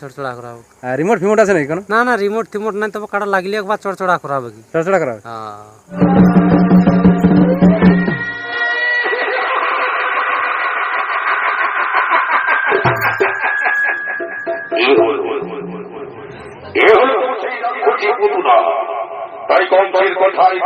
চড়চড়া করাবো। আর রিমোট ফিমোট আছে নাকি কোনো? না না রিমোট টিমোট নাই তবে কাটা লাগলে একবার চড়চড়া করাবে কি? চড়চড়া করা হবে? হ্যাঁ তাই কণ্ঠের কথায়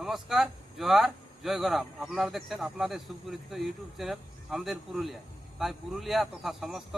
নমস্কার জোহার জয় গরাম। আপনারা দেখছেন আপনাদের সুপরিচিত ইউটিউব চ্যানেল আমাদের পুরুলিয়া। তাই পুরুলিয়া তথা সমস্ত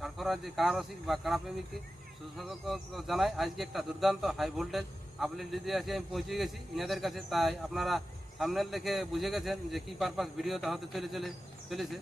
কারকরা যে কারারসিক বা কারাপ্রেমীকে সুস্বাগত জানাই, আজকে একটা দুর্দান্ত হাই ভোল্টেজ আপডেট দিতে আসি আমি পৌঁছে গেছি। ইনাদের কাছে তাই আপনারা সামনের দেখে বুঝে গেছেন যে কি পারপাস ভিডিওটা হতে চলে চলে চলেছে।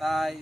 তাই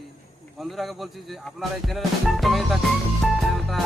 বন্ধুরাকে বলছি যে আপনারা এই চ্যানেলে যদি নতুন হয়ে থাকেন। চ্যানেলটা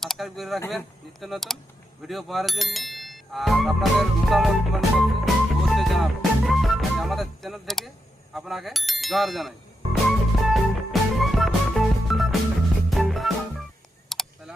সাবস্ক্রাইব করে রাখবেন, নিত্য নতুন ভিডিও পাওয়ার জন্য। আর আপনাদের মতামত কমেন্ট অবশ্যই জানাবেন। আমাদের চ্যানেল থেকে আপনাকে জোহার জানাই।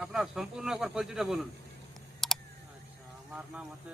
আপনার সম্পূর্ণ একবার পরিচয়টা বলুন। আচ্ছা আমার নাম হচ্ছে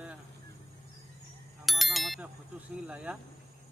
আমার নাম হচ্ছে ফচু সিং লাইয়া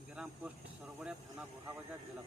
গ্রাম পোস্ট সরবড়িয়া থানা বোরহাবাজার জেলা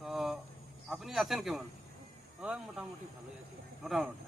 তো আপনি আছেন কেমন? ওই মোটামুটি ভালোই আছি। মোটামুটি।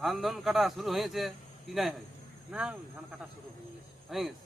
ধান ধান কাটা শুরু হয়েছে কি নাই হয়? না ধান কাটা শুরু হয়ে গেছে। হয়ে গেছে।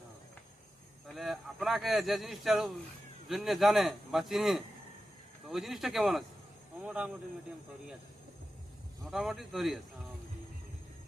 তাহলে আপনাকে যে জিনিসটার জন্য জানে বা চিনে তো ওই জিনিসটা কেমন আছে? মোটামুটি মিডিয়াম তৈরি আছে। মোটামুটি তৈরি আছে? হ্যাঁ।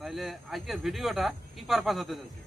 তাইলে আজকের ভিডিওটা কি পারপাস হতে যাচ্ছে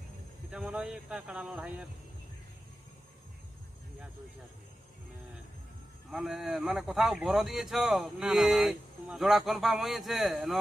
এটা মনে হয় একটা কাড়া লড়াইয়ের ইয়া চলছে আর মানে মানে মানে কোথাও বড় দিয়েছ কি জোড়া কনফার্ম হয়েছে? ন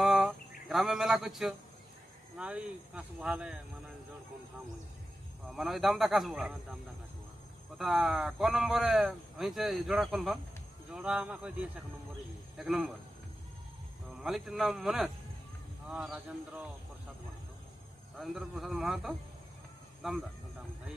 গ্রামে মেলা করছ? না ওই কাঁচ বহালে মানে কনফার্ম হয়েছে। মানে ওই দামটা বড় আমার দামটা কাঁচ বহাল কথা ক নম্বরে হয়েছে জোড়া কনফার্ম জোড়া আমাকে দিয়েছে এক নম্বরে। এক নম্বর। তো মালিকটার নাম মনে আছে? হ্যাঁ রাজেন্দ্র প্রসাদ মাহাতো। রাজেন্দ্র প্রসাদ মাহাতো? দামদা দাম ভাই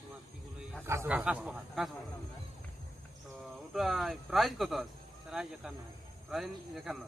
তোমার কি বলে? কাঁচ বহাল তো ওটা প্রাইস কত আছে? প্রায় একান্ন। হয় প্রাইস একান্ন।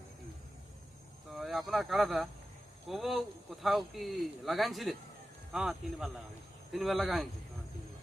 তো আপনার কাড়াটা কবু কোথাও কি লাগাইছিলে? হ্যাঁ তিনবার লাগানো তিনবার লাগাইছে? হ্যাঁ তিনবার।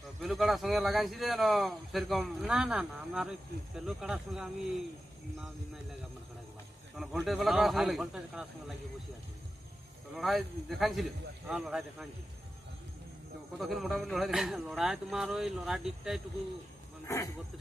তো পেলু কাড়ার সঙ্গে লাগাইছিলে না সেরকম? না না না আমার ওই পেল কাড়ার সঙ্গে আমি না নাই লাগে আমার মানে ভোল্টেজ বেলা কাড়ার সঙ্গে লাগে ভোল্টেজ কাড়ার সঙ্গে লাগিয়ে বসে আছি। তো লড়াই দেখাইছিলে? হ্যাঁ লড়াই দেখাচ্ছি তো কতক্ষণ মোটামুটি লড়াই দেখাইছিলে? লড়াই তোমার ওই লড়াই দিকটাই টুকু মানে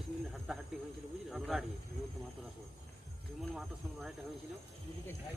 মিনিট হাড্ডা হাড্ডি হয়েছিল বুঝলি? লড়াই। হেমন্ত মাহাতোর আসর বিমল মাহাতোর সঙ্গে লড়াইটা হয়েছিল।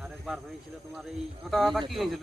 আর একবার হয়েছিল তোমার এই কথা কথা কি হয়েছিল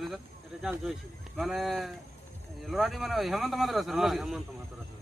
রেজাল্ট? জয়ছিল। মানে লড়াইটি মানে হেমন্ত মাত্র আছে হ্যাঁ, হেমন্ত মাহাতোর আসর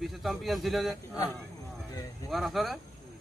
বিশ্ব চ্যাম্পিয়ন ছিল যে। হ্যাঁ। ওয়ার আসরে?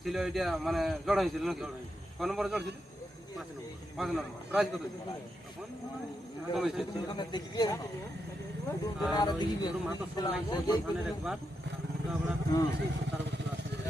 ছিল এটা মানে জড় হয়েছিল নাকি। ক নম্বরে জড় ছিল? পাঁচ নম্বর। প্রাইজ কত ছিল? একবার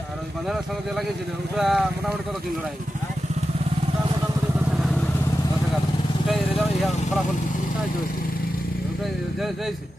আর ওই বাঁধানোর সঙ্গে যে লাগিয়েছিল ওটা মোটামুটি কত দিন লড়াই ওটাই রেজাল্ট ইয়া ফলাফল? ওটাই জয়ছিল ওটাই জয়- জয়ছিল ওটাই জয়ছিল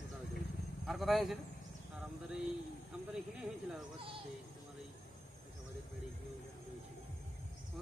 আর কোথায় হয়েছিল আর আমাদের এই আমাদের এখানেই হয়েছিল আর বস সেই তোমার এই পয়সাবাদের পেড়ে গিয়ে হয়েছিল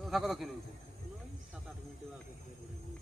ওটা কত কিনে হয়েছে ওই সাত আট মিনিট আর করতে করে নিয়ে।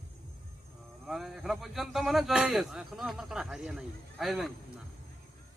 মানে এখনও পর্যন্ত মানে জয়ই আছে এখনও আমার কারা হারিয়ে নাই। হাই নাই? না।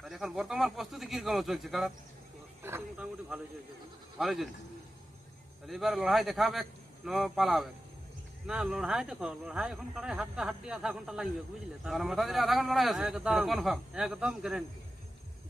আর এখন বর্তমান প্রস্তুতি কীরকম চলছে কারা? মোটামুটি ভালোই চলছে। ভালো চলছে। তাহলে এবার লড়াই দেখাবে না পালাবে? না লড়াই দেখো লড়াই এখন কারাই হাড্ডা হাড্ডি আধা ঘণ্টা লাগবে বুঝলে? মাথা দিলে আধা ঘণ্টা লড়াই আছে? একদম কনফার্ম একদম গ্যারেন্টি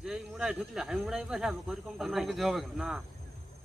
যেই মুড়াই ঢুকলে হাই মুড়াই বসাবে ওইরকমটা নাই। না না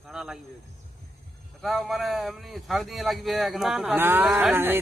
কারা লাগবে? এটাও মানে এমনি ছাড় দিয়ে লাগবে এক না, নৌকা না, দিয়ে লাগবে।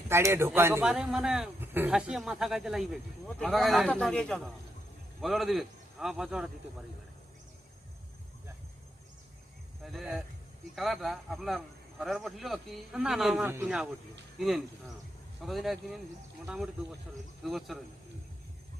একেবারে মানে ফাঁসিয়ে মাথা গাইতে লাগবে। মাথা গায়ে লাগবে। বজরে দিবে? হ্যাঁ বজড় দিতে পারি তাহলে এই কালারটা আপনার ঘরের বসল কি না না আমার কিনা উঠল কিনে নিছে হ্যাঁ। কতদিন আগে কিনে নিছে মোটামুটি দু বছর দু বছর হইল।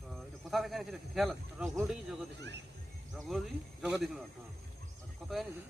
তো এটা কোথা থেকে এনেছিল খেয়াল আছে? রঘুড়ি জগদীশ। রঘুরি জগদীশ হ্যাঁ। কত এনেছিল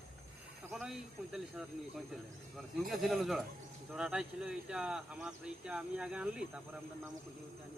এখন ওই পঁয়তাল্লিশ হাজার নিয়েছি মানে সিঙ্গেল ছিল না জোড়া? জোড়াটাই ছিল এইটা আমার এইটা আমি আগে আনলি তারপরে আমাদের নামও করলি ওইটা আনি।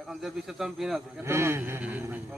এখন যে বিশ্ব চ্যাম্পিয়ন আছে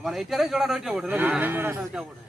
মানে এইটারই জোড়া ওইটা ওঠে জোড়াটা ওইটা ওঠে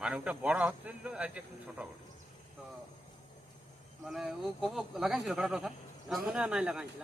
মানে ওটা বড় একটু ছোট হলো মানে ও কবু লাগাইছিল কাটার কথা? মনে নাই লাগাইছিল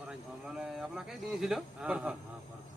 করাইছি মানে আপনাকে দিয়েছিল হ্যাঁ প্রথম। হ্যাঁ হ্যাঁ।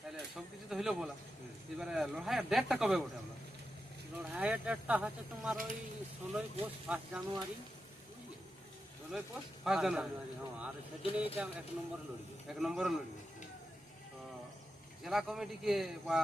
তাহলে সব কিছু তো হইল বলা। এবারে লড়াইয়ের ডেটটা কবে ওঠে আমরা? লড়াইয়ের ডেটটা হচ্ছে তোমার ওই ষোলোই পৌষ ফার্স্ট জানুয়ারি ষোলোই পোস্ট ফার্স্ট জানুয়ারি হ্যাঁ আর সেদিনই এটা এক নম্বরে লড়বে। এক নম্বরে লড়বে। তো জেলা কমিটিকে বা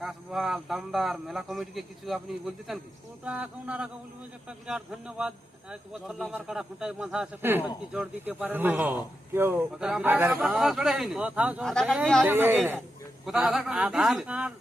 কাশবহাল দামদার মেলা কমিটিকে কিছু আপনি বলতে চান কি? ওটা এখন আর আগে বলব যে একটা বিরাট ধন্যবাদ। এক বছর আমার কাটা খুঁটায় বাঁধা আছে কোনো জোর দিতে পারে না? ওদের আপনার আপনার কোথাও জড়ে হয়নি? কোথাও জোর দেয়নি। কোথাও আধার কার্ড আধার দিয়েছিলেন কার্ড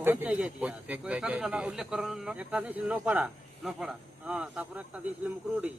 বহুত জায়গায় দিয়ে প্রত্যেক জায়গায় উল্লেখ করেন একটা দিয়েছিল নপাড়া। নপড়া। হ্যাঁ তারপরে একটা দিয়েছিল মুকরুডি।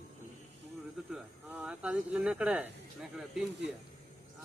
দুটো। হ্যাঁ একটা দিয়েছিল নেকড়ে। নেকড়ে তিন চিয়া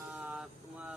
আর তোমার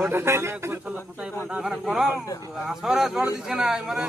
ওটা হয়ে মানে দামোদর না নম্বর মানে না মানে পুরা মানে কোনো আসরে জল দিচ্ছে না মানে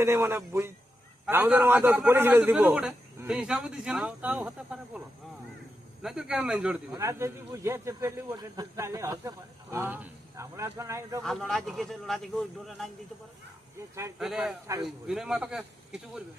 নেই মানে বুঝ দামোদর মাতো পরিষেবা দিব? পারে। তো তাহলে বিনয় মাতাকে কিছু বলবে?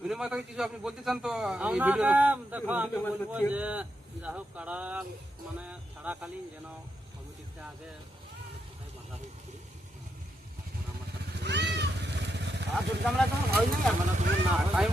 বিনয় মাতাকে কিছু আপনি বলতে চান তো এই ভিডিও দেখো আমি বলব যে যাই হোক কারা মানে ছাড়াকালীন যেন কমিটিটা আগে মানে বাঁধা হয়েছিল মানে না হয় টাইম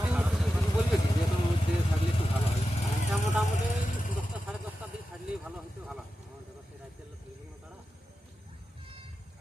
বলবে কি? যে এটার মধ্যে থাকলে একটু ভালো হয়। মোটামুটি দশটা সাড়ে দশটা দিয়ে ছাড়লেই ভালো ভালো হ্যাঁ, দেখো সেই রাজ্যের লোক বিভিন্ন তারা।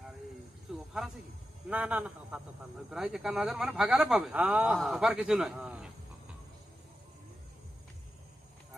আর এই কিছু অফার আছে কি? না না না অফার ওই নয় প্রাইজ একান্ন হাজার মানে ভাগারে পাবে। হ্যাঁ হ্যাঁ। অফার কিছু নয় হ্যাঁ।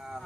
আর কিছু নয় না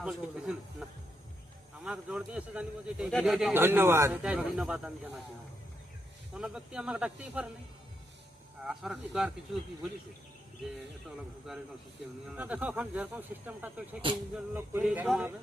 আমাকে জোর দিয়েছে জানিব যে এটাই এটাই- এটাই- ধন্যবাদ। ধন্যবাদ আমি জানাচ্ছি কোনো ব্যক্তি আমাকে ডাকতেই পারে না আসরে ঢুকার কিছু কি বলিছে যে এত লোক ঢুকার এরকম সিস্টেম নিয়ম দেখো এখন যেরকম সিস্টেমটা চলছে তিনজন লোক করে জমাবে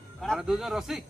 দুজন রসিক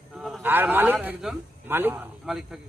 আর মালিক? একজন মালিক? মালিক থাকে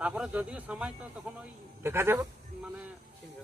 তারপরে যদিও সময় তো তখন ওই দেখা যাবে। মানে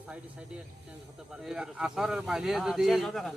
সাইডে সাইডে চেঞ্জ হতে পারে আসরের বাইরে যদি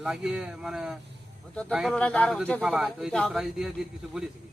লাগিয়ে মানে যদি পালায় তো এই যে প্রাইজ দিয়ে দিয়ে কিছু বলিছে কি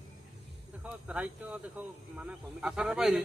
দেখো প্রাইজ তো দেখো মানে কমিটি বাইরে?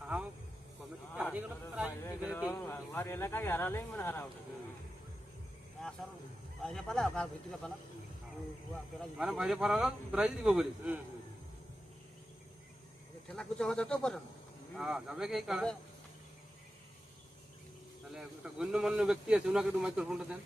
হ্যাঁ কমিটি হারিয়ে গেলে তো প্রাইজ দিবে কি? মানে বাইরে পালালো প্রাইজ দিব বলি হুম হুম। হ্যাঁ যাবে কি এই কারণে তাহলে একটা গণ্যমান্য ব্যক্তি আছে ওনাকে একটু মাইক্রোফোনটা দেন।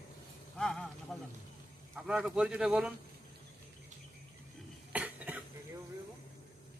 আপনার একটা পরিচয়টা বলুন।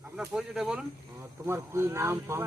আপনার পরিচয়টা বলুন। তোমার কি নাম ফাম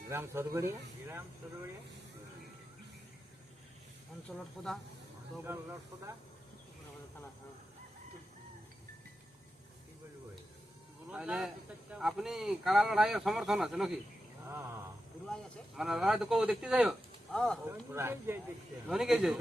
গ্রাম সরগড়িয়া তাহলে আপনি কারা লড়াইয়ের সমর্থন আছে নাকি? মানে লড়াই তো কেউ দেখতে যাইও? ধনী কে যাই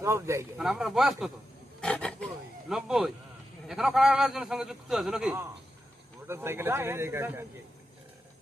সব জায়গায় মানে আপনার বয়স কত? নব্বই। এখনও কারা জন্য সঙ্গে যুক্ত আছে নাকি?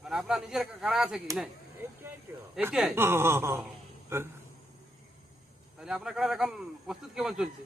মানে আপনার নিজের কারা আছে কি? নাই? এইটাই। তাহলে আপনার কারার এখন প্রস্তুত কেমন চলছে?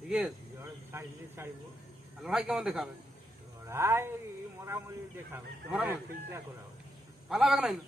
ঠিক আছে। লড়াই কেমন দেখাবে লড়াই মোটামুটি পালাবে নাই না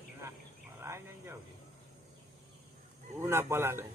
ও না পালালে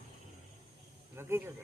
নাকি কাকা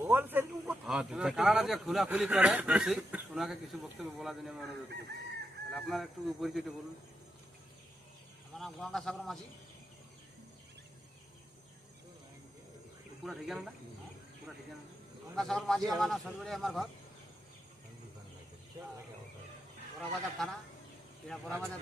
বল সেরকম কথা হ্যাঁ দু এবার কারারা যে খোলাখুলি করে রসিক, ওনাকে কিছু বক্তব্য বলা জন্য আমি অনুরোধ করছি তাহলে আপনার একটু পরিচয়টা বলুন আমার নাম গঙ্গাসাগর মাঝি পুরো ঠিকানাটা পুরো ঠিকানা গঙ্গাসাগর মাঝি আমার নাম সরবরে আমার ঘর। বড়াবাজার থানা এটা বড়াবাজার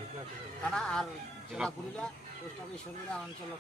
থানা আর জেলা পুরুলিয়া পোস্ট অফিস সরবরে অঞ্চল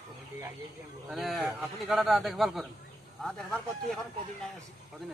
তাহলে আপনি কারাটা দেখভাল করেন? আর দেখবার করতে এখন কদিন নাই আসি। কদিন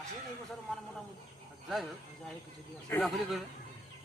আসি এই বছর মানে মোটামুটি। যাই হোক। যাই কিছু দিন আসি খোলাখুলি করে।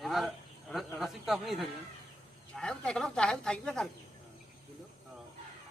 এবার র- রসিক তো আপনিই থাকবেন। যাই হোক দেখলাম যাই হোক থাকবে আর কি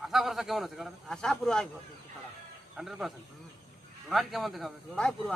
আশা ভরসা কেমন আছে কাড়াটা আশা পুরো খারাপ। Hundred percent? লড়াই কেমন দেখাবে? লড়াই পুরো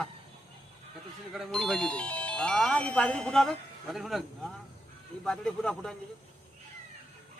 কত সিনি কাড়ে মুড়ি ভাজি দেবে। হ্যাঁ এই বাদলি ফুটাবে বাড়ির ফুটান হ্যাঁ এই বাদলি ফুটা ফুটান দিবে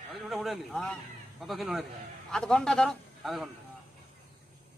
বাড়ির ফুটা ফুটান দিবে হ্যাঁ কত কিলো লড়াই দেখাবে? আধ ঘণ্টা ধরো। আধা ঘণ্টা।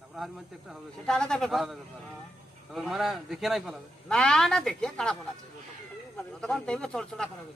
তারপরে হার মারতে একটা হবে। সেটা আলাদা ব্যাপার। তবে মারা দেখে নাই পালাবে? না না দেখে কাড়া পড়াচ্ছে তখন দেখবে চড়চড়া করাবে।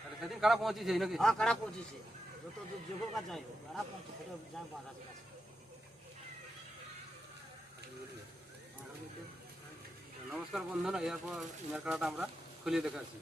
তাহলে সেদিন কারা পৌঁছেছে নাকি? হ্যাঁ কাড়া পৌঁছেছে। যত দূর যাব বা যাই নমস্কার বন্ধুরা এরপর ইনার কাটা আমরা খুলে দেখাচ্ছি।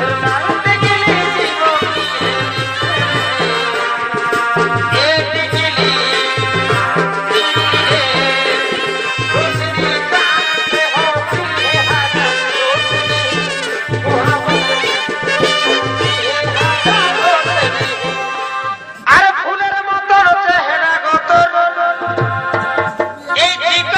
আর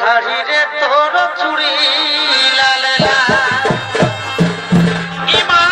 মলর শাড়ি রে তোর চুড়ি লাল লাল। ইমা,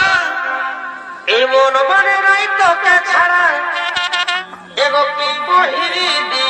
এই মন মনে নাই তোকে ছাড়া। এগো কি বহিরি দি।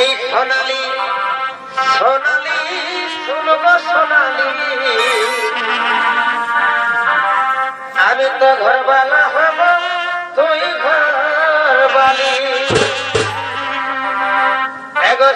এই সোনালি সোনালি শুনব সোনালি। আমি তো ঘরবালা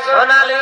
সোনালি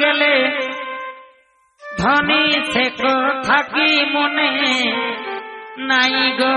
গেলে ধনী থেক থাকি মনে নাই গো।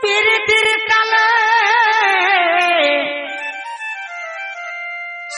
পীড়িতির কালে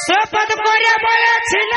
শপথ করে বলেছিল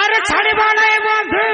আর ছাড়ব নাই বন্ধু।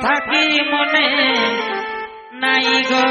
থাকি মনে নাই গো?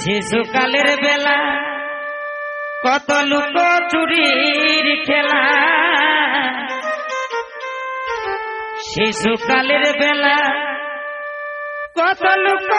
শিশুকালের বেলা কত লোক চুরির খেলা। শিশুকালের বেলা কত লোক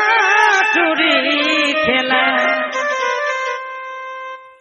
চুরি খেলা।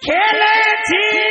খেলেছি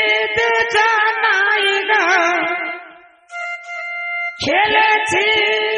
Kill it!